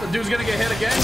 The dude's gonna get hit again.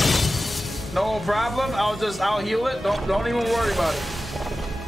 No problem. I'll just I'll heal it. Don't don't even worry about it.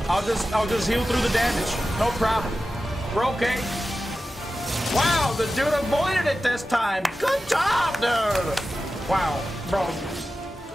I'll just I'll just heal through the damage. No problem. We're okay. Wow, the dude avoided it this time. Good job, dude. Wow, bro.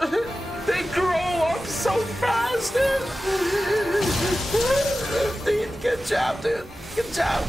they grow up so fast, dude. Good job, dude. Good job.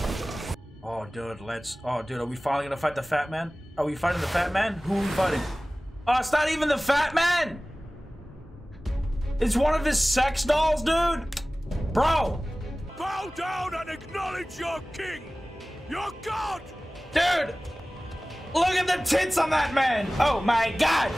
Oh, dude, let's. Oh, dude, are we finally gonna fight the fat man? Are we fighting the fat man? Who are we fighting? Oh, it's not even the fat man. It's one of his sex dolls, dude. Bro. Bow down and acknowledge your king, your god. Dude, look at the tits on that man. Oh my god.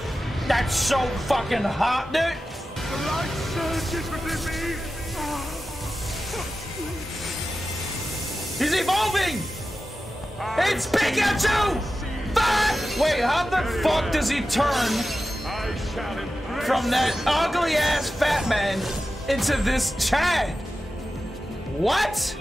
That's so fucking hot, dude. The light surges within me. He's evolving. It's Pikachu. Fuck. Wait, how the fuck does he turn from that ugly ass fat man into this Chad? What?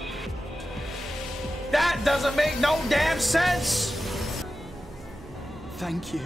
That doesn't make no damn sense. Thank you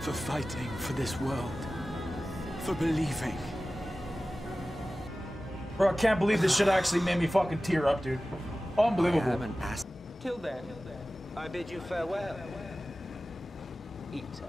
for fighting for this world, for believing. Bro, I can't believe this shit actually made me fucking tear up, dude. Unbelievable. Till then, I bid you farewell. Eat. Uh,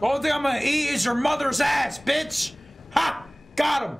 the only thing I'm gonna eat is your mother's ass, bitch! Ha! Got him!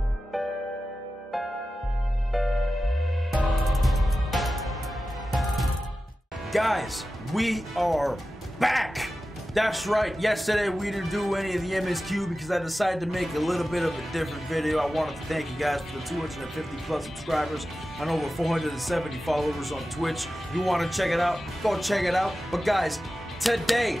Guys, we are back! That's right, yesterday we didn't do any of the MSQ because I decided to make a little bit of a different video. I wanted to thank you guys for the 250 plus subscribers and over 470 followers on Twitch. You want to check it out, go check it out. But guys, today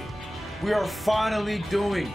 we are finally doing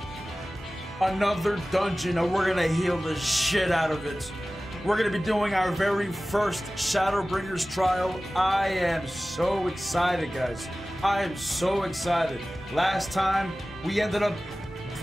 another dungeon and we're gonna heal the shit out of it. We're gonna be doing our very first Shadowbringers trial. I am so excited, guys. I am so excited. Last time we ended up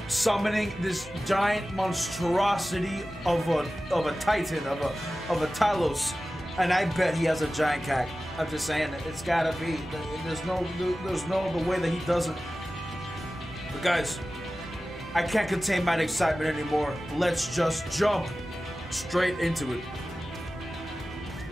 summoning this giant monstrosity of a of a titan of a of a Talos, and I bet he has a giant cack. I'm just saying it's gotta be. There's no there's no other way that he doesn't. But guys, I can't contain my excitement anymore. Let's just jump straight into it.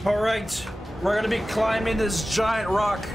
All right, we're gonna be climbing this giant rock.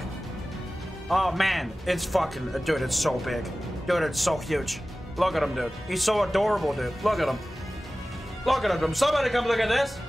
Oh man, it's fucking, dude, it's so big. Dude, it's so huge. Look at him, dude. He's so adorable, dude. Look at him. Look at him. Somebody come look at this.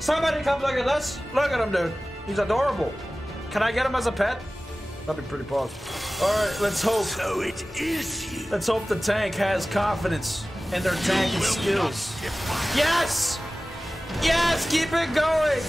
Somebody come look at this. Look at him, dude. He's adorable. Can I get him as a pet? That'd be pretty pause. All right, let's hope. So it is you. Let's hope the tank has confidence in their tanking skills. Yes! Yes, keep it going!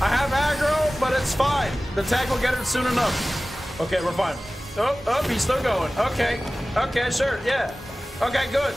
I have aggro, but it's fine. The tank will get it soon enough. Okay, we're fine. Oh, oh, he's still going. Okay. Okay, sure, yeah. Okay, good.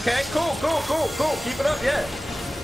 Okay, cool, cool, cool, cool. Keep it up, yeah.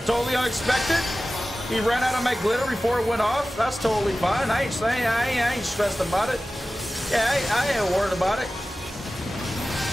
Totally unexpected. He ran out of my glitter before it went off. That's totally fine. I ain't saying I ain't, stressed about it. Yeah, I, I ain't worried about it.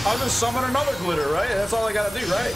I'll just summon another glitter, right? That's all I gotta do, right?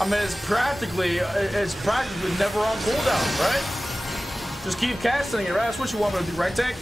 I mean, it's practically, it's practically never on cooldown, right? Just keep casting it, right? That's what you want me to do, right, Tank?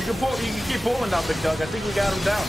You can pull, you can keep pulling now, Big Doug. I think we got him down.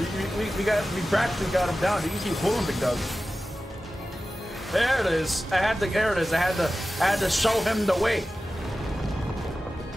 We, we, we got, we practically got him down. You can keep pulling, Big Doug. There it is. I had to, there it is. I had to, I had to show him the way.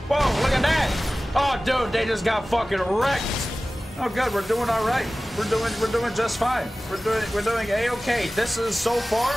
Whoa, look at that. Oh, dude, they just got fucking wrecked. Oh, good. We're doing all right. We're doing, we're doing just fine. We're doing, we're doing a-okay. This is so far,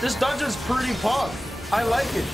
this dungeon's pretty punk. I like it.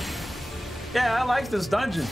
Yeah, I like this dungeon.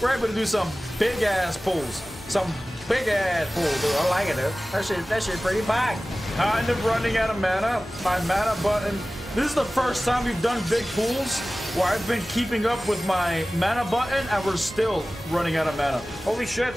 We're able to do some big ass pulls. Some big ass pulls, dude. I like it, dude. That shit, that shit pretty big. Kind of running out of mana. My mana button. This is the first time we've done big pulls where I've been keeping up with my mana button and we're still running out of mana. Holy shit.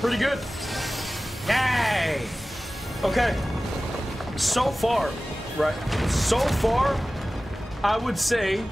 Pretty good. Yay! Okay. So far, right? So far, I would say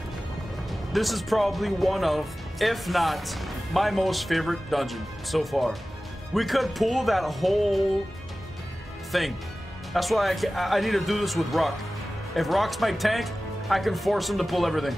this is probably one of, if not my most favorite dungeon so far. We could pull that whole thing. That's why I, I need to do this with Rock. If Rock's my tank, I can force him to pull everything.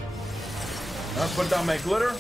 I put down my glitter.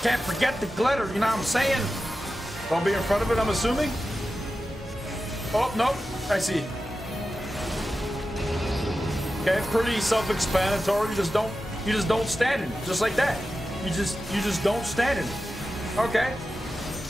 Can't forget the glitter, you know what I'm saying? Don't be in front of it, I'm assuming. Oh, nope. I see. Okay, pretty self-explanatory. You just don't you just don't stand in it. Just like that. You just you just don't stand in it. Okay.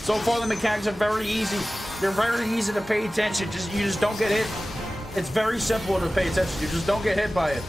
So far the mechanics are very easy. They're very easy to pay attention. Just you just don't get hit. It's very simple to pay attention. You just don't get hit by it.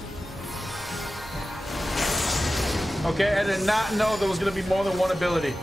Okay, I did not know there was gonna be more than one ability.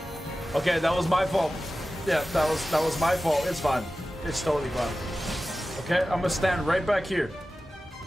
Okay, that was my fault. Yeah, that was that was my fault. It's fine. It's totally fine. Okay, I'm gonna stand right back here.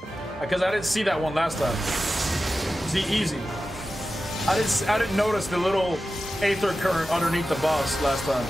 Uh, because I didn't see that one last time. See, easy. I didn't I didn't notice the little aether current underneath the boss last time.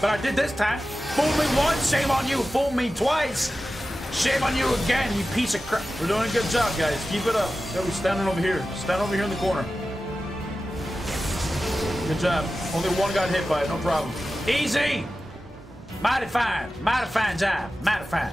But I did this time. Fool me once, shame on you. Fool me twice. Shame on you again, you piece of crap. We're doing a good job, guys. Keep it up. Yeah, we're standing over here. Stand over here in the corner. Good job. Only one got hit by it, no problem. Easy! Mighty fine. Mighty fine job. Mighty fine.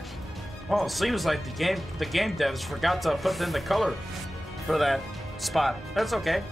Well, it seems like the game the game devs forgot to put in the color for that spot. That's okay.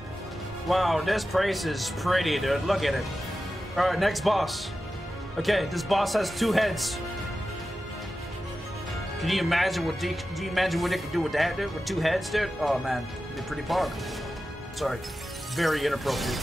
Wow, this place is pretty, dude. Look at it. Alright, next boss. Okay, this boss has two heads. Can you imagine what they, can you imagine what they could do with that, dude? With two heads, dude? Oh man, be pretty pog. Sorry. Very inappropriate.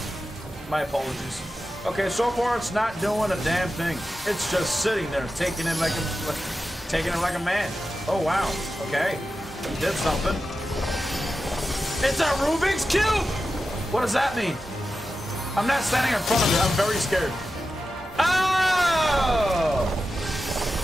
My apologies. Okay, so far it's not doing a damn thing. It's just sitting there, taking it like a like, taking it like a man. Oh wow. Okay. He did something. It's a Rubik's Cube! What does that mean? I'm not standing in front of it. I'm very scared. Oh!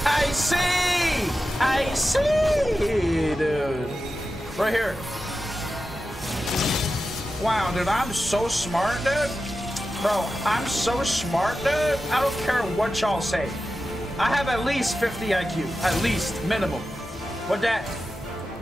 I see! I see, dude. Right here. Wow, dude, I'm so smart, dude. Bro, I'm so smart, dude. I don't care what y'all say. I have at least 50 IQ. At least, minimum. What that?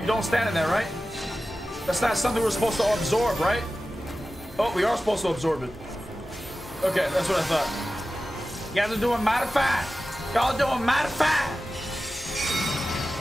You don't stand in there, right? That's not something we're supposed to absorb, right? Oh, we are supposed to absorb it. Okay, that's what I thought. You guys are doing modify. Y'all doing modify.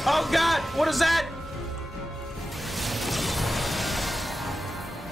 Oh God, what is that?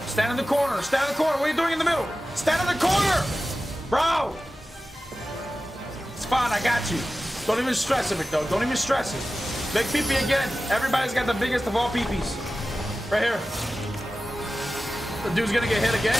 Stand in the corner. Stand in the corner. What are you doing in the middle? Stand in the corner, bro. It's fine. I got you. Don't even stress it, though. Don't even stress it. Big peepee again. Everybody's got the biggest of all peepees. Right here. The dude's gonna get hit again.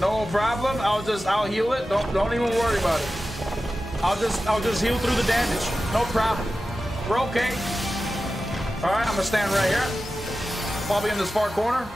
No problem. I'll just I'll heal it. Don't don't even worry about it. I'll just I'll just heal through the damage. No problem. We're okay. Alright, I'm gonna stand right here. Probably in this far corner.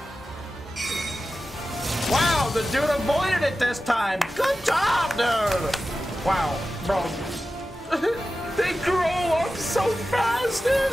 Wow, the dude avoided it this time. Good job, dude. Wow, bro. they grow up so fast, dude.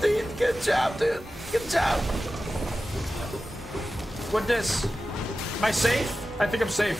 dude. Good job, dude. Good job. What this? Am I safe? I think I'm safe.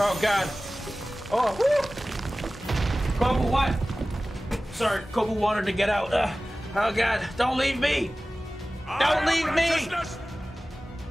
Oh God. Oh. Woo. Kobu, what? Sorry, Kobu wanted to get out. Uh, oh God! Don't leave me! Don't leave me!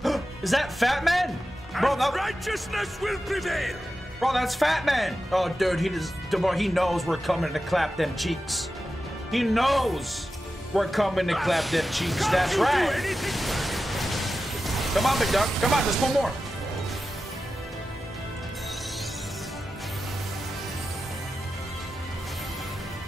Is that Fat Man? Bro, that, righteousness will prevail. bro, that's Fat Man. Oh, dude, he just, he knows we're coming to clap them cheeks. He knows we're coming to clap them cheeks. That's right. Come on, big dog. Come on, just one more.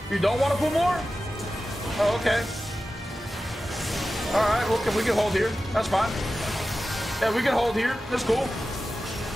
You don't want to put more? Oh, okay. All right, well, can- we can hold here. That's fine. Yeah, we can hold here. That's cool.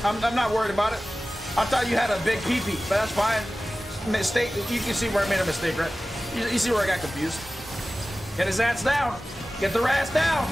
I'm, I'm not worried about it. I thought you had a big peepee, but that's fine. Mistake. You can see where I made a mistake, right? You, you see where I got confused. Get his ass down. Get the ass down.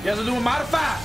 You guys are doing modify.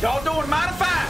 Y'all doing modify.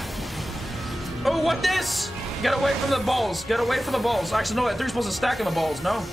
Oh, what this? Get away from the balls. Get away from the balls. Actually, no, they're supposed to stack in the balls. No.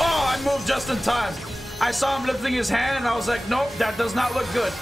Oh, I moved just in time. I saw him lifting his hand, and I was like, nope, that does not look good.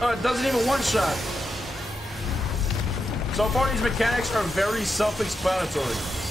Oh, it doesn't even one shot. So far, these mechanics are very self-explanatory.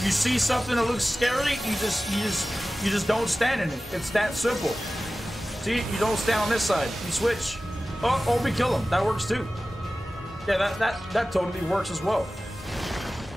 You see something that looks scary, you just, you just, you just don't stand in it. It's that simple. See, you don't stand on this side. You switch. Oh, or we kill him. That works too. Yeah, that that that totally works as well.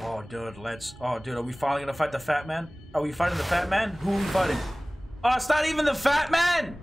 Oh, dude, let's. Oh, dude, are we finally gonna fight the fat man? Are we fighting the fat man? Who are we fighting? Oh, it's not even the fat man.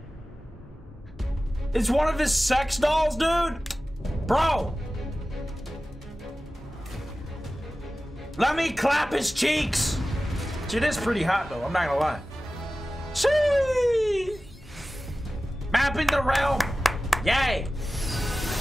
It's one of his sex dolls, dude. Bro. Let me clap his cheeks. It is pretty hot though, I'm not gonna lie. Shee! Mapping the realm. Yay.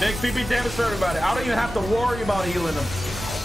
Big PP damage for everybody. I don't even have to worry about healing them.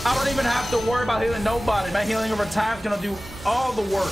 I don't even have to worry about healing nobody. My healing over time is gonna do all the work.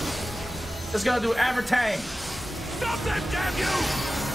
It's gonna do everything. Stop them, damn you!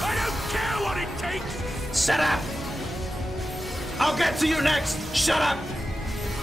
I don't care what it takes! Shut up! I'll get to you next. Shut up!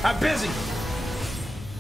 I'm busy.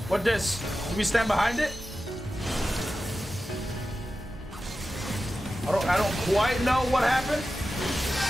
What this? Can we stand behind it? I don't I don't quite know what happened.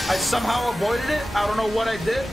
I somehow avoided it. I don't know what I did.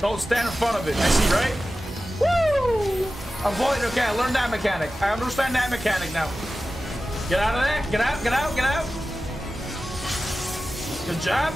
Don't stand in front of it. I see, right? Woo! Avoid. Okay, I learned that mechanic. I understand that mechanic now. Get out of there. Get out. Get out. Get out. Good job.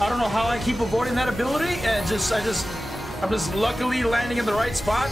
I don't know how I keep avoiding that ability. And just, I just, I'm just luckily landing in the right spot.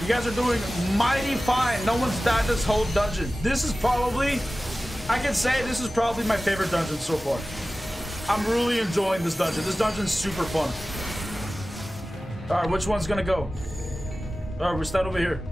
You guys are doing mighty fine. No one's died this whole dungeon. This is probably, I can say this is probably my favorite dungeon so far. I'm really enjoying this dungeon. This dungeon's super fun. All right, which one's gonna go? All right, we're stand over here.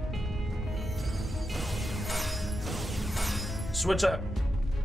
Switch up.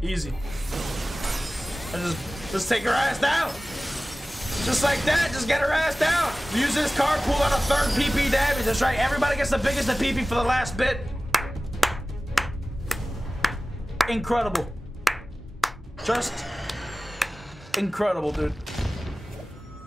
Easy. And just, just take her ass down. Just like that, just get her ass down. Use this card, pull out a third PP damage. That's right, everybody gets the biggest of PP for the last bit. Incredible. Just incredible, dude.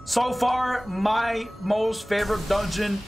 So far, my most favorite dungeon.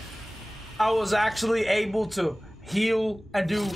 I was actually able to heal and do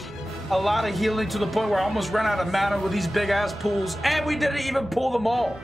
a lot of healing to the point where I almost ran out of mana with these big ass pools, and we didn't even pull them all.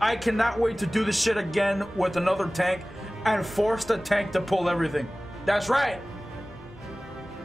I cannot wait to do this shit again with another tank and force the tank to pull everything. That's right.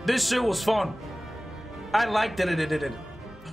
This shit was fun. I liked it. it, it, it, it.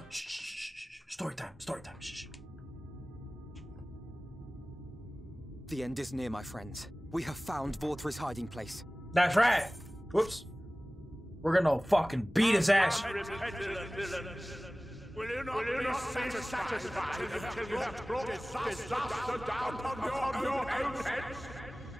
Shh, shh, shh, shh. Story time. Story time. Shh, shh. The end is near, my friends. We have found Vauthry's hiding place. That's right. Whoops. We're gonna fucking beat his ass. Will you not, Will you not be satisfied until you have brought disaster down upon your own heads?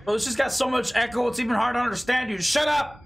Well, this just got so much echo, it's even hard to understand you. Shut up!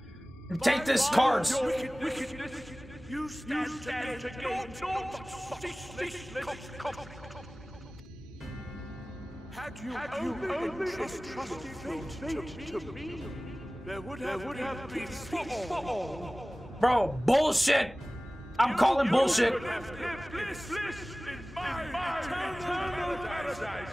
And take this cards. Wicked, wickedness, you stand to gain naught, ceaseless Had you, Had you only entrusted fate to me, there would have, there would have been peace for all. Bro, bullshit! I'm calling bullshit.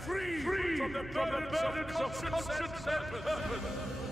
Free, free from the burdens of conscience and purpose.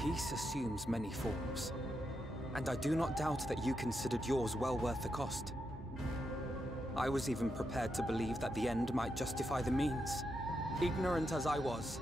Peace assumes many forms, and I do not doubt that you considered yours well worth the cost. I was even prepared to believe that the end might justify the means. Ignorant as I was,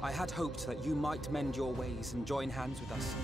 I had hoped that you might mend your ways and join hands with us.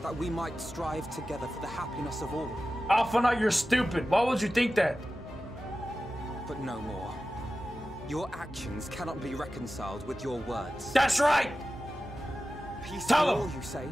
That we might strive together for the happiness of all. Alphinaud, you're stupid. Why would you think that? But no more. Your actions cannot be reconciled with your words. That's right! Peace Tell him. all, you say?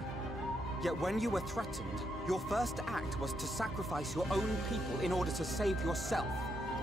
Yet when you were threatened, your first act was to sacrifice your own people in order to save yourself.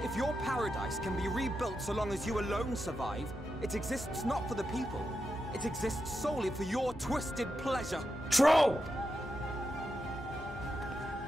If your paradise can be rebuilt so long as you alone survive, it exists not for the people. It exists solely for your twisted pleasure. True!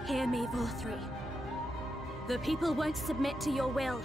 Hear me, Vauthry. The people won't submit to your will,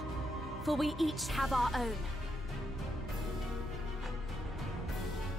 for we each have our own.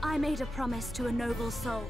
I made a promise to a noble soul,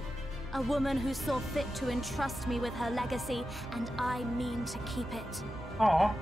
a woman who saw fit to entrust me with her legacy, and I mean to keep it. Aw.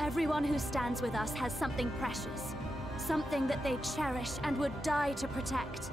Everyone who stands with us has something precious, something that they cherish and would die to protect.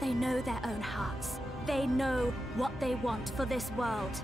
They know their own hearts. They know what they want for this world.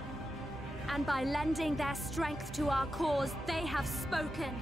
And by lending their strength to our cause, they have spoken.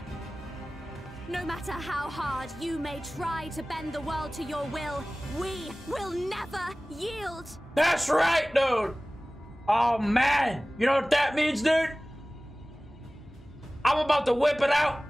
No matter how hard you may try to bend the world to your will, we will never yield. That's right, dude! Oh, man. You know what that means, dude? I'm about to whip it out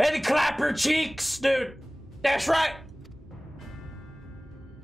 and clap her cheeks, dude. That's right.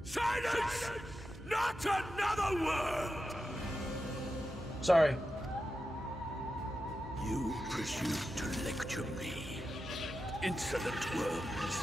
Silence! Not another word! Sorry. You presume to lecture me? Insolent worms.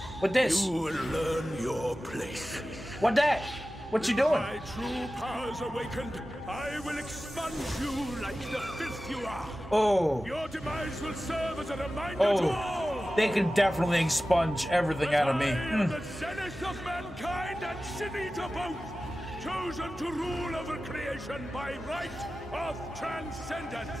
What this? You will learn your place. What that? What you doing? My true powers awakened, I will expunge you like the filth you are. Oh. Your demise will serve as a reminder to all. Oh. They can definitely expunge everything out of me. I am Hmm. the zenith of mankind and city to both, chosen to rule over creation by right of transcendence.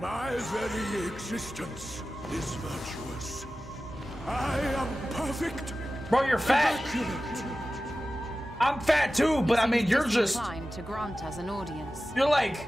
My very existence is virtuous. I am perfect. Bro, you're fat. I'm fat too, but I mean, you're just, disinclined to grant us an audience. you're like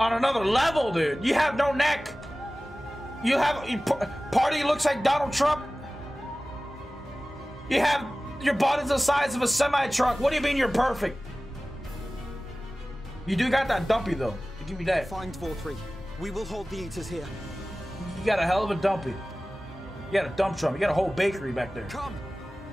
on another level, dude. You have no neck. You have, you, party looks like Donald Trump. You have, your body's the size of a semi truck. What do you mean you're perfect? You do got that dumpy though. You give me that. Find Vauthry. We will hold the Eaters here. You got a hell of a dumpy. You got a dump truck. You got a whole bakery back there. Come!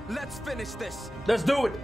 Let's finish this! Let's do it.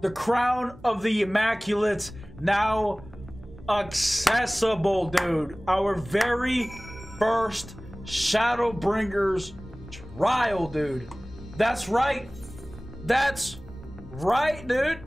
The crown of the Immaculate now accessible, dude. Our very first Shadowbringers trial, dude. That's right. That's right, dude.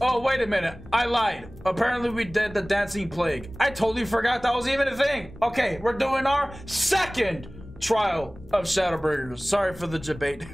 Oh, wait a minute. I lied. Apparently, we did the Dancing Plague. I totally forgot that was even a thing. Okay, we're doing our second trial of Shadowbringers. Sorry for the debate.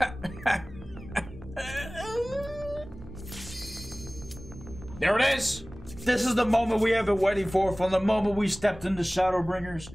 there it is. This is the moment we have been waiting for from the moment we stepped into Shadowbringers.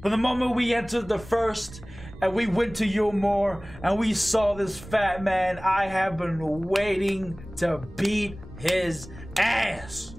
From the moment we entered the first and we went to Eulmore and we saw this fat man, I have been waiting to beat his ass.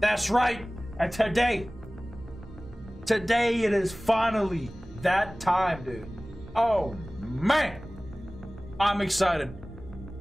That's right. And today, today it is finally that time, dude. Oh man, I'm excited.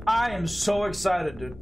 I am so excited, dude.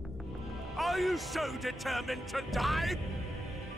Are you so determined to die?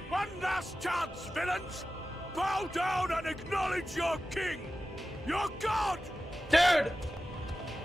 One last chance, villains! Bow down and acknowledge your king! God! Dude,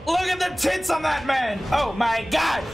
look at the tits on that man. Oh my god,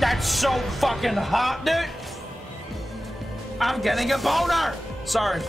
that's so fucking hot, dude. I'm getting a boner. Sorry,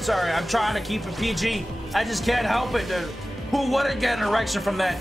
sorry, I'm trying to keep it PG. I just can't help it, dude. Who wouldn't get an erection from that?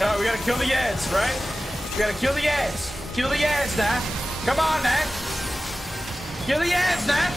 Oh, we gotta kill the ads, right? We gotta kill the ads. Kill the ads now. Come on, now. Kill the ads now.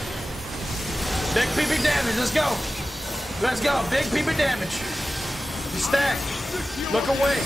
Big PP damage. Let's go. Let's go. Big PP damage. Stack. Look away.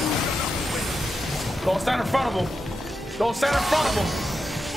Don't stand in front of him. Don't stand in front of him.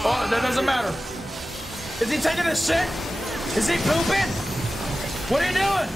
Oh, that doesn't matter. Is he taking a shit? Is he pooping? What are you doing?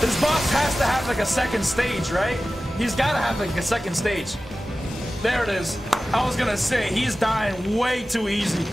This boss has to have like a second stage, right? He's got to have like a second stage. There it is. I was gonna say he's dying way too easy.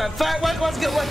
The fuck? What, what's good? What?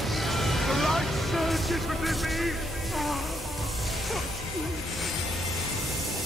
The light surges within me!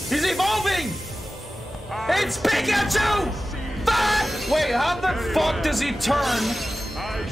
He's evolving! It's Pikachu! Fuck! Wait, how the fuck does he turn I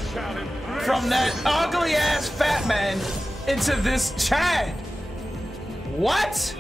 from that ugly ass fat man into this Chad? What?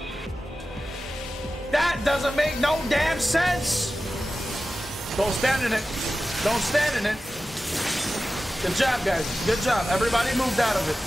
That doesn't make no damn sense. Don't stand in it. Don't stand in it. Good job, guys. Good job. Everybody moved out of it.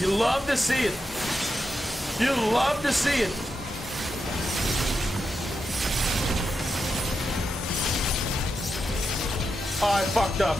You love to see it. You love to see it. Oh, I fucked up.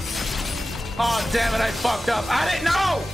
Oh, damn it, I fucked up. I didn't know!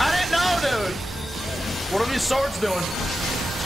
I didn't know, dude! What are these swords doing?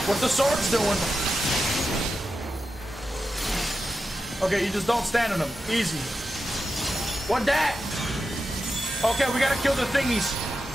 What the swords doing? Okay, you just don't stand on them. Easy. What that? Okay, we gotta kill the thingies.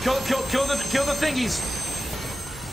Kill, kill, kill the, kill the thingies.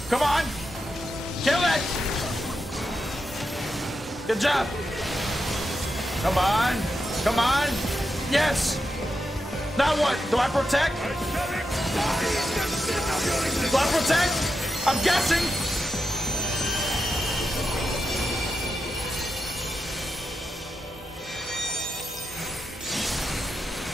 Come on. Kill it. Good job. Come on. Come on. Yes. Now what? Do I protect? Do I protect? I'm guessing.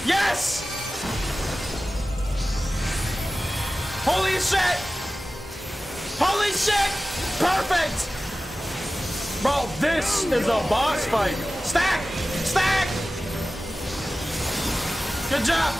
Yes! Holy shit! Holy shit! Perfect! Bro, this is a boss fight. Stack! Stack! Good job.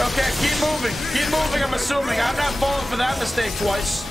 Okay, keep moving. Keep moving, I'm assuming. I'm not falling for that mistake twice.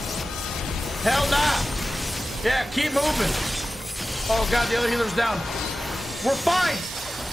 Hell nah. Yeah, keep moving. Oh god, the other healer's down. We're fine.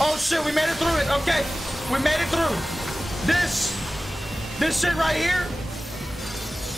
Oh shit, we made it through it. Okay, we made it through. This, this shit right here,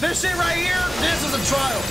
this shit right here, this is a trial.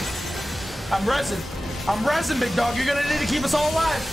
I'm resin. I'm resin, big dog. You're gonna need to keep us all alive.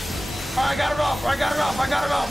All right, I got it off. I got it off. I got it off.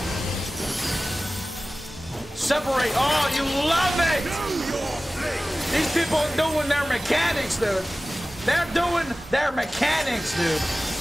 Separate. Oh, you love it. These people are doing their mechanics, dude. They're doing their mechanics, dude.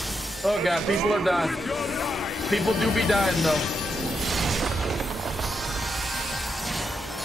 Oh god, people are dying. People do be dying though.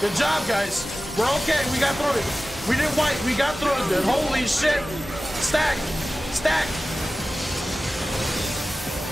Good job, guys. We're okay. We got through it. We didn't wipe. We got through it. Holy shit. Stack. Stack.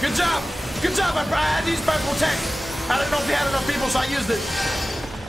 Good job. Good job. I, I had these by protect. I didn't know if we had enough people, so I used it.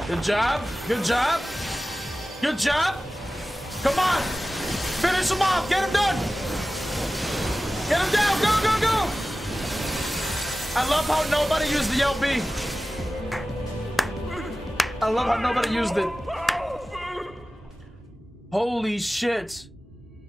Good job. Good job. Good job. Come on. Finish them off. Get them done. Get him down. Go, go, go. I love how nobody used the LB. I love how nobody used it. Holy shit.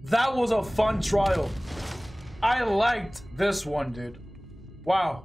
That was a fun trial. I liked this one, dude. Wow.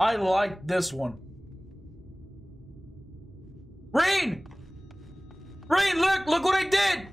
I liked this one. Ryne! Ryne, look! Look what I did!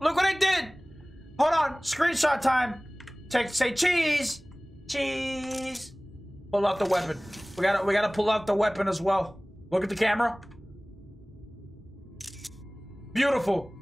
Look what I did! Hold on. Screenshot time. Take, say cheese. Cheese. Pull out the weapon. We gotta, we gotta pull out the weapon as well. Look at the camera. Beautiful.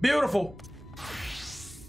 Beautiful.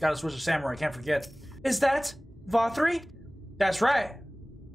Gotta switch to samurai, can't forget. Is that Vauthry? That's right.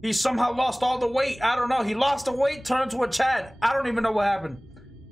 He somehow lost all the weight. I don't know. He lost the weight, turned to a Chad. I don't even know what happened.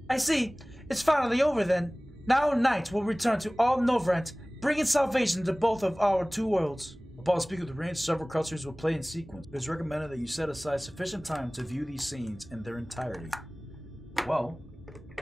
I see. It's finally over then. Now night will return to all Norvrandt, bringing salvation to both of our two worlds. Upon speaking with the range, several cutscenes will play in sequence. It is recommended that you set aside sufficient time to view these scenes in their entirety. Well,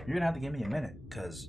you're gonna have to give me a minute, because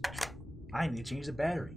I need to change the battery.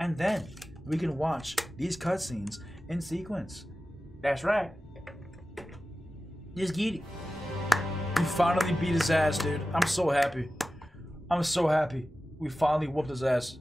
And then we can watch these cutscenes in sequence. That's right. Just get it. We finally beat his ass, dude. I'm so happy. I'm so happy. We finally whooped his ass.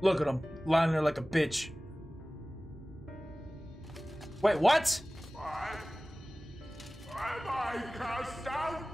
Look at him, lying there like a bitch. Wait, what? Why? Why am I cast down?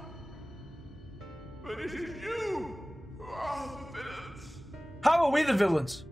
But it is you who are the villains. How are we the villains?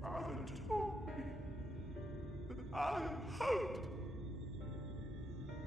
Father told me that I am hope.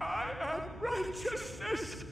I am righteousness.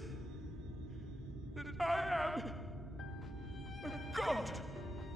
That I am a god.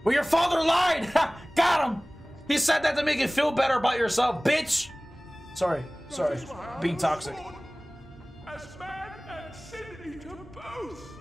Well, your father lied! Got him! He said that to make you feel better about yourself, bitch! Sorry, sorry. That is why I Being toxic. As man and sin eater both.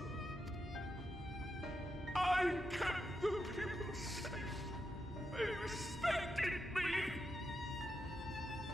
I kept the people safe. They respected me.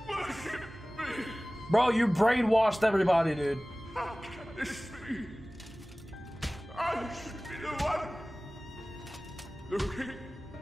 Worship me. Bro, you brainwashed everybody, dude.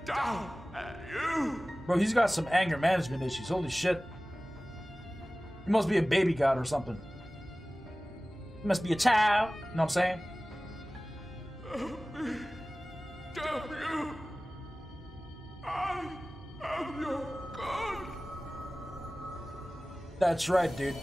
Down at you. Bro, he's got some anger management issues. Holy shit. He must be a baby god or something. He must be a child. You know what I'm saying? You! I am your god. That's right, dude.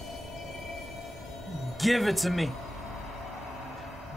Give it to me.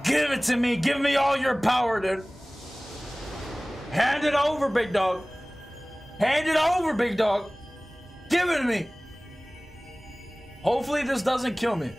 Give it to me. Give me all your power, dude. Hand it over, big dog. Hand it over, big dog. Give it to me. Hopefully this doesn't kill me.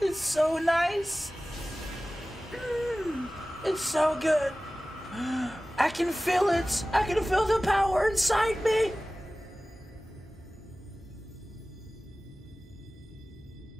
It's so nice. Mm, it's so good. I can feel it. I can feel the power inside me.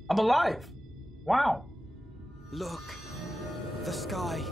I'm alive. Wow. Look, the sky.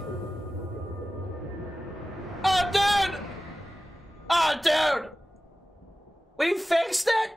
Oh, dude! Oh, dude! We fixed it?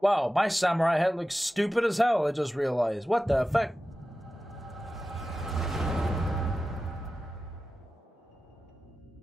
Wow, my samurai head looks stupid as hell, I just realized. What the fuck?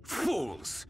Fools!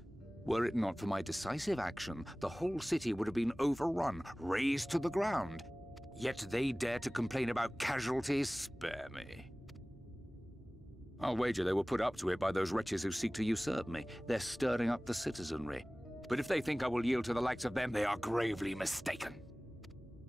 Were it not for my decisive action, the whole city would have been overrun, razed to the ground. Yet they dare to complain about casualties? Spare me. I'll wager they were put up to it by those wretches who seek to usurp me. They're stirring up the citizenry. But if they think I will yield to the likes of them, they are gravely mistaken.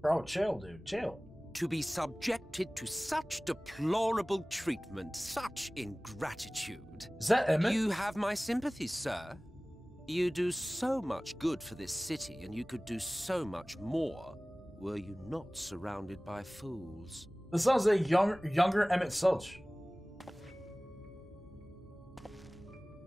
Bro, chill, dude, chill. To be subjected to such deplorable treatment, such ingratitude. Is that Emet? You have my sympathies, sir. You do so much good for this city, and you could do so much more were you not surrounded by fools. This sounds like young, younger Emet Selch.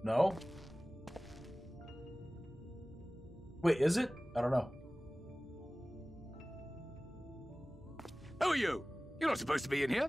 No? Wait, is it? I don't know. Who are you? You're not supposed to be in here.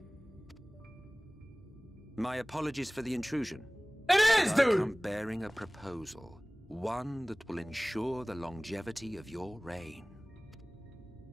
My apologies for the intrusion. It is, dude! I'm bearing a proposal, one that will ensure the longevity of your reign.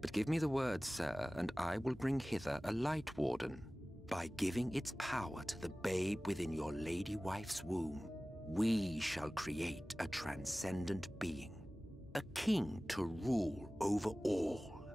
But give me the word, sir, and I will bring hither a light warden. By giving its power to the babe within your lady wife's womb, we shall create a transcendent being, a king to rule over all.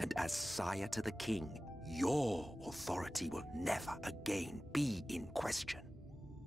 And as sire to the king, your authority will never again be in question.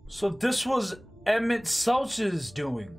So this was Emet Selch's doing.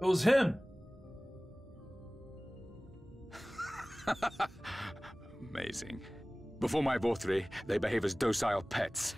It was him. Amazing. Before my Vauthry, they behave as docile pets.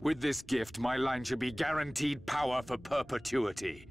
With this gift, my line shall be guaranteed power for perpetuity.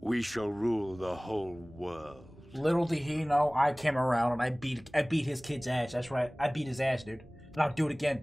We shall rule the whole world. Little did he know, I came around and I beat I beat his kid's ass. That's right. I beat his ass, dude. And I'll do it again.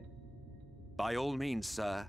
By all means, sir.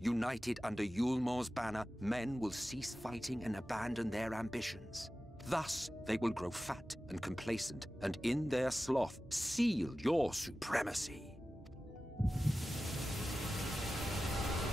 United under Eulmore's banner, men will cease fighting and abandon their ambitions. Thus, they will grow fat and complacent, and in their sloth, seal your supremacy.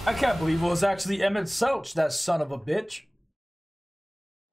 I can't believe it was actually Emet Selch, that son of a bitch.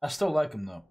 I still like him though.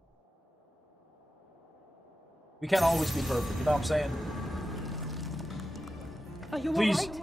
We can't always be perfect, you know what I'm saying? Are you Please. alright?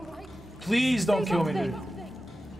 Please don't Say kill me, dude.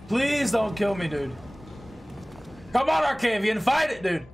Please don't kill me, dude. Come on, Arkaviun, fight it, dude.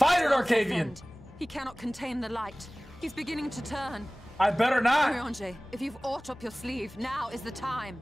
Fight it, Arkaviun. He cannot contain the light. He's beginning to turn. I better not. Urianger, if you've aught up your sleeve, now is the time.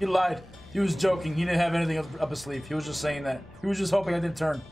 He lied. He was joking. He didn't have anything up up his sleeve. He was just saying that. He was just hoping I didn't turn.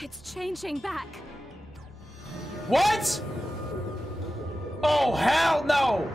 It's changing back. What? Oh, hell no!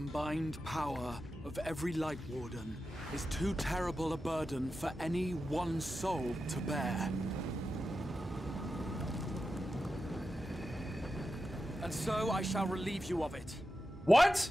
Combined power of every Light Warden is too terrible a burden for any one soul to bear. And so I shall relieve you of it. What?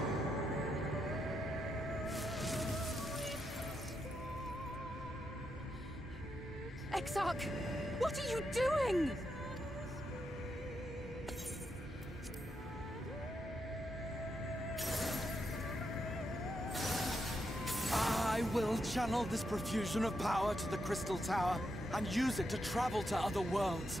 Channel this profusion of power to the Crystal Tower and use it to travel to other worlds.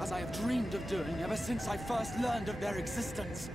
As I have dreamed of doing ever since I first learned of their existence.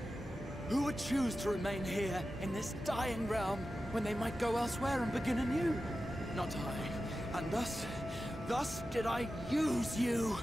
Who would choose to remain here in this dying realm when they might go elsewhere and begin anew? Not I. And thus, thus did I use you.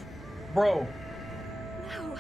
Bro, No,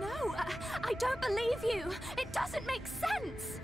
no, I, I don't believe you. It doesn't make sense.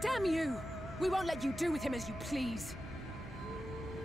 Damn you! We won't let you do with him as you please.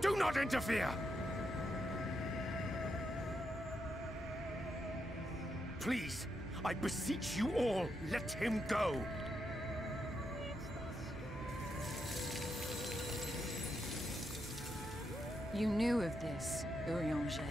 Do not interfere! Please, I beseech you all, let him go! You knew of this, Urianger.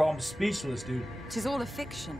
bro, I'm speechless, dude. Tis all a fiction.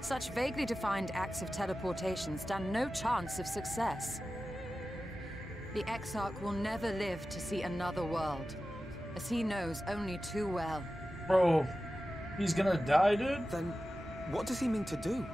Such vaguely defined acts of teleportation stand no chance of success. The Exarch will never live to see another world, as he knows only too well. Bro, he's gonna die, dude? Then what does he mean to do?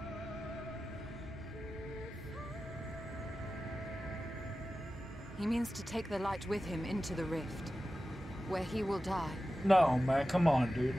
He means to take the light with him into the rift, where he will die. No, man, come on, dude.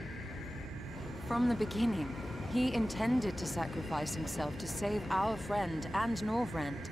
From the beginning, he intended to sacrifice himself to save our friend and Norvrandt.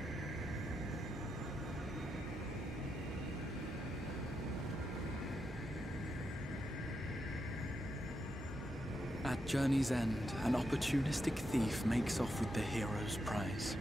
At Journey's End, an opportunistic thief makes off with the hero's prize.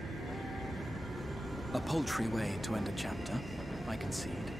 A paltry way to end a chapter, I concede.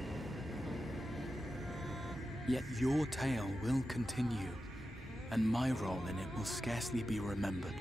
Yet your tale will continue, and my role in it will scarcely be remembered.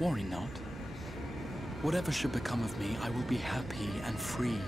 Worry not. Whatever should become of me, I will be happy and free,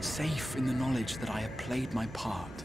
safe in the knowledge that I have played my part.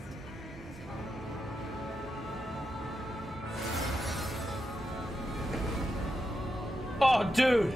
Dude!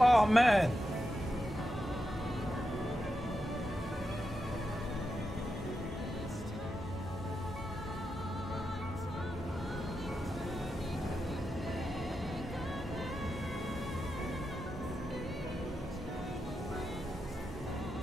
Oh, man!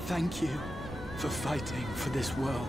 Thank you for fighting for this world,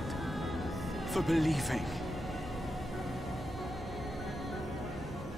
for believing.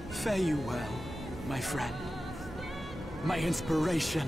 Fare you well, my friend, my inspiration.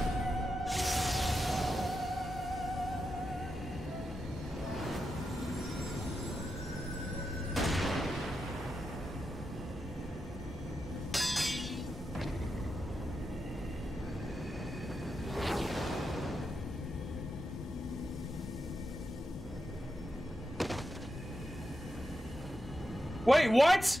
What?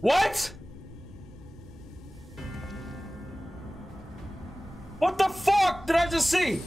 What? What the fuck did I just see?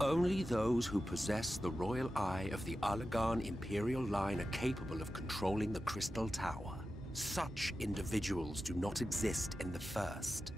Only those who possess the royal eye of the Allagan Imperial line are capable of controlling the Crystal Tower. Such individuals do not exist in the First.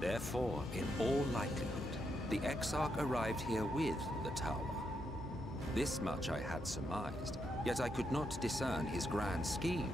Therefore, in all likelihood, the Exarch arrived here with the tower. This much I had surmised, yet I could not discern his grand scheme.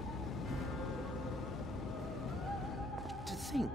To think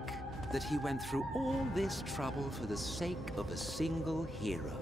that he went through all this trouble for the sake of a single hero.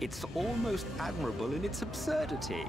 It's almost admirable in its absurdity.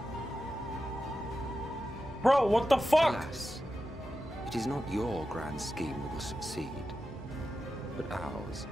Bro, what the fuck? Alas, it is not your grand scheme that will succeed, but ours.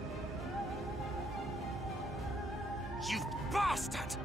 You bastard!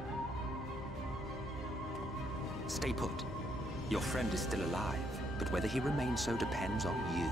Stay put. Your friend is still alive, but whether he remains so depends on you.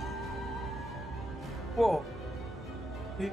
Whoa. He,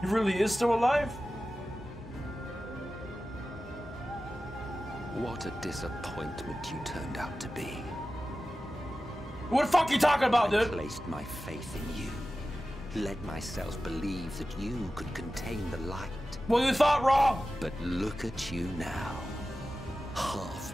he really is still alive? What a disappointment you turned out to be. What the fuck are you talking about, I dude? placed my faith in you. Let myself believe that you could contain the light. Well, you thought wrong. But look at you now.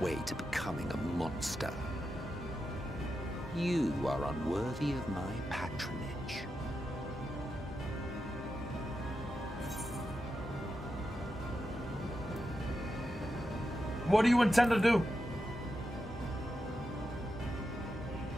Halfway to becoming a monster. You are unworthy of my patronage. What do you intend to do?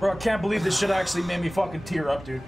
Bro, I can't believe this shit actually made me fucking tear up, dude.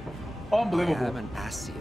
Unbelievable. I am an Ascian.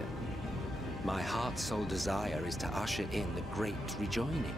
My heart's sole desire is to usher in the great rejoining.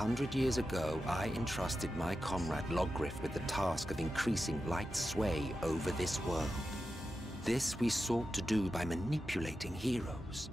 A hundred years ago, I entrusted my comrade Loghrif with the task of increasing light's sway over this world. This we sought to do by manipulating heroes.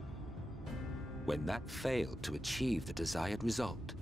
When that failed to achieve the desired result,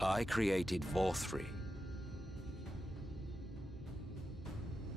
I created Vauthry.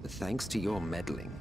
Thanks to your meddling,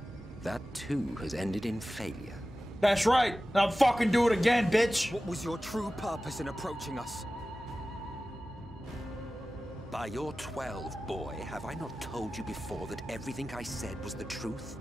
that too has ended in failure. That's right. Now fucking do it again, bitch. What was your true purpose in approaching us? By your 12, boy, have I not told you before that everything I said was the truth?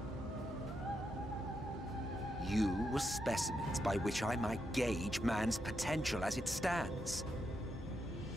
You were specimens by which I might gauge man's potential as it stands.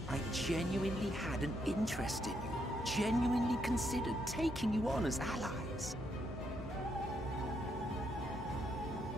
I genuinely had an interest in you, genuinely considered taking you on as allies.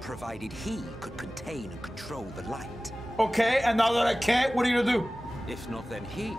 Provided he could contain and control the light. Okay, and now that I can't, what are you gonna do? If not, then he,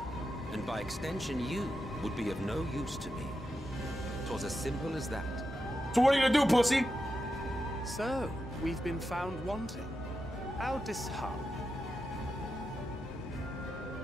and by extension you, would be of no use to me. Twas as simple as that. So what are you gonna do, pussy? So, we've been found wanting. How disheartening.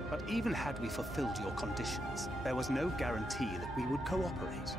But even had we fulfilled your conditions, there was no guarantee that we would cooperate.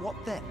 What then?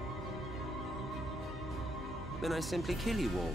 Then I simply kill you all.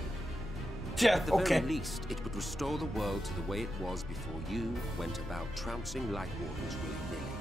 Yeah, At the okay. very least, it would restore the world to the way it was before you went about trouncing light wardens willy-nilly.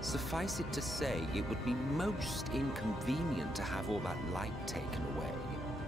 Suffice it to say, it would be most inconvenient to have all that light taken away.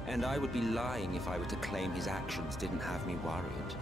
And I would be lying if I were to claim his actions didn't have me worried.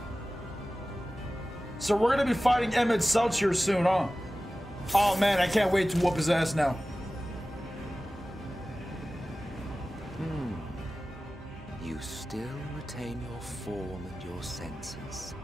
So we're gonna be fighting Emet Selcher soon, huh? Oh man, I can't wait to whoop his ass now. Retain your form and your senses.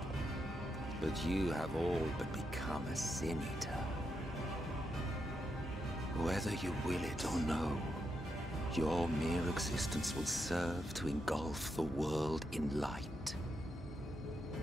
But you have all but become a sin eater. Whether you will it or no, your mere existence will serve to engulf the world in light.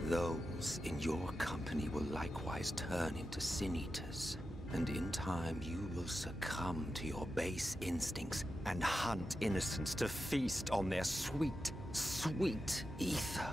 Those in your company will likewise turn into sin eaters. And in time, you will succumb to your base instincts and hunt innocents to feast on their sweet, sweet ether.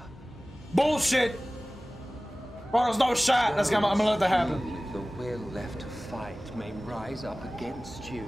Bullshit! Bro, there's no shot. That's gonna, I'm gonna let that happen. The will left to fight may rise up against you.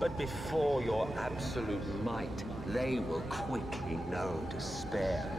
But before your absolute might, they will quickly know despair.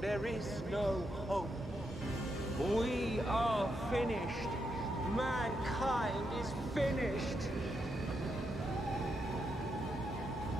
There is no hope. We are finished. Mankind is finished.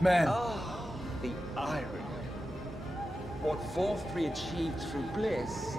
Man. Ah, the irony. What Vauthry achieved through bliss,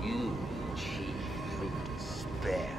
you achieved through despair.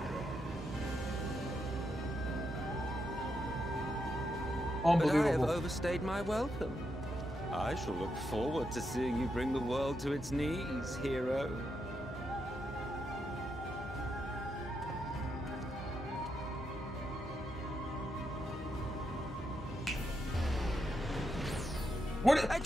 But I have overstayed my welcome. I shall look forward to seeing you bring the world to its knees, hero.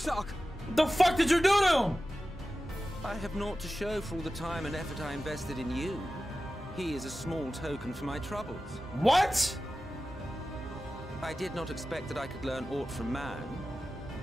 What? The fuck did you do to him? I have naught to show for all the time and effort I invested in you. He is a small token for my troubles. What? I did not expect that I could learn aught from man,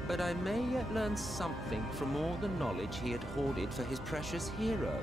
but I may yet learn something from all the knowledge he had hoarded for his precious hero.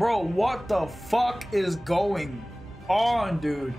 Bro, what the fuck is going on, dude?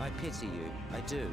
I pity you, I do.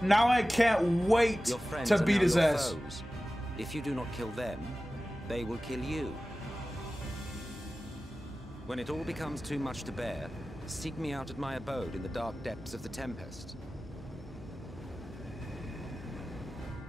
Now I can't wait to beat his ass. foes. If you do not kill them, they will kill you. When it all becomes too much to bear, seek me out at my abode in the dark depths of the Tempest.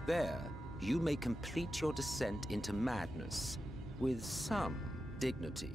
There, you may complete your descent into madness with some dignity,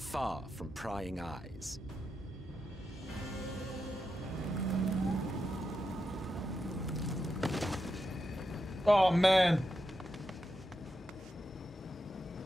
far from prying eyes. Oh man.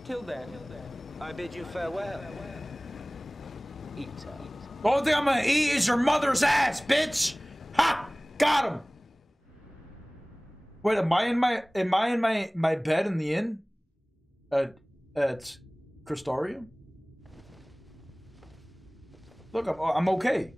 Till then, I bid you farewell. Eater. The only thing I'm gonna eat is your mother's ass, bitch. Ha! Got him. Wait, am I in my am I in my my bed in the inn? At at Crystarium? Look, I'm I'm okay.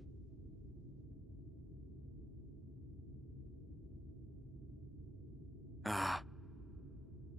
Ah,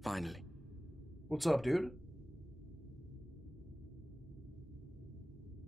finally. What's up, dude?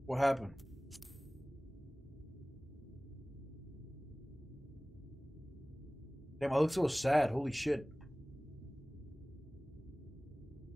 What happened? Damn, I look so sad. Holy shit.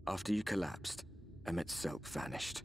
After you collapsed, Emet-Selch vanished.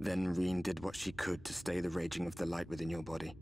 Then Ryne did what she could to stay the raging of the light within your body.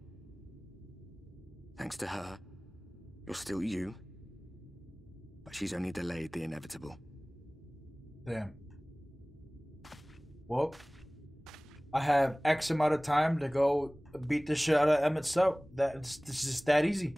Thanks to her, you're still you, but she's only delayed the inevitable. Damn. Well, I have X amount of time to go beat the shit out of Emet-Selch. That it's, it's just that easy.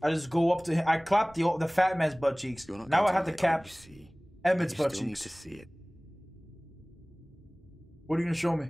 I just go up to him. I clap the the fat man's butt cheeks. Now I have to cap Emet's butt still need cheeks. to see it. What are you gonna show me?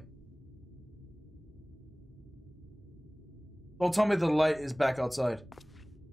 Don't tell me the light is back outside.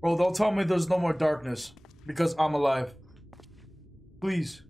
Bro, don't tell me there's no more darkness because I'm alive. Please.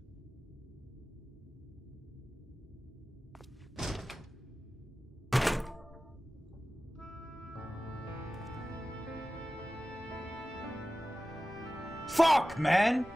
Fuck, man!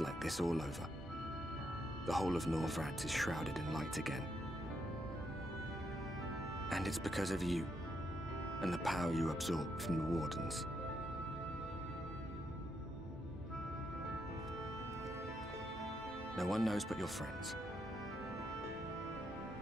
Like this all over. The whole of Norvrandt is shrouded in light again. And it's because of you, and the power you absorb from the Wardens. No one knows but your friends.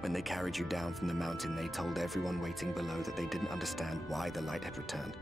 When they carried you down from the mountain, they told everyone waiting below that they didn't understand why the light had returned.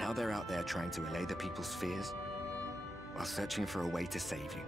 Now they're out there trying to allay the people's fears, while searching for a way to save you.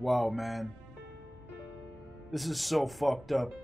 Wow, man. This is so fucked up.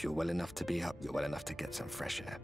If you're well enough to be up, you're well enough to get some fresh air.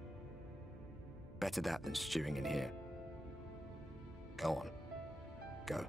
Better that than stewing in here. Go on. Go.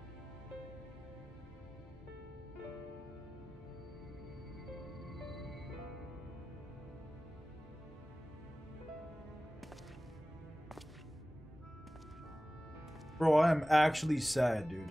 Bro, I am actually sad, dude.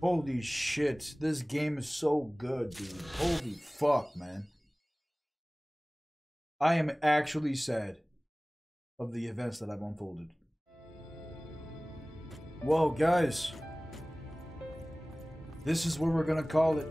Holy shit. This game is so good, dude. Holy fuck, man. I am actually sad of the events that have unfolded. Well, guys. This is what we're gonna call it.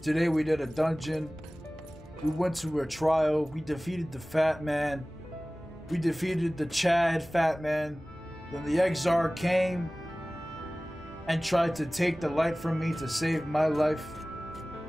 Today we did a dungeon. We went to a trial. We defeated the Fat Man. We defeated the Chad Fat Man. Then the Exarch came and tried to take the light from me to save my life.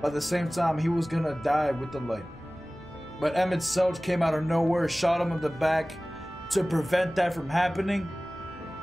By the same time, he was gonna die with the light. But Emet-Selch came out of nowhere, shot him in the back to prevent that from happening,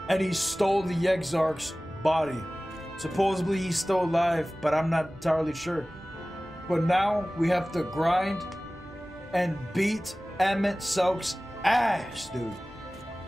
and he stole the Exarch's body. Supposedly he's still alive, but I'm not entirely sure. But now we have to grind and beat Emet-Selch's ass, dude.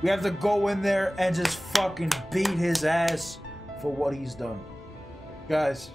We have to go in there and just fucking beat his ass for what he's done. Guys,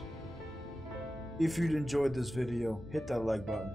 if you'd enjoyed this video, hit that like button.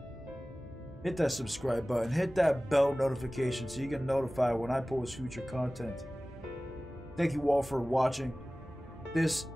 Hit that subscribe button. Hit that bell notification so you get notified when I post future content. Thank you all for watching. This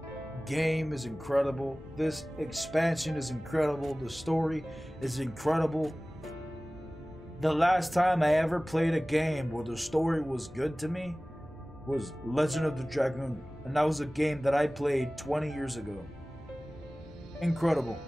game is incredible. This expansion is incredible. The story is incredible. The last time I ever played a game where the story was good to me was Legend of the Dragoon. And that was a game that I played 20 years ago. Incredible.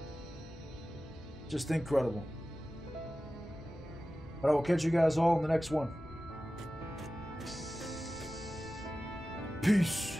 Just incredible. But I will catch you guys all in the next one. Peace.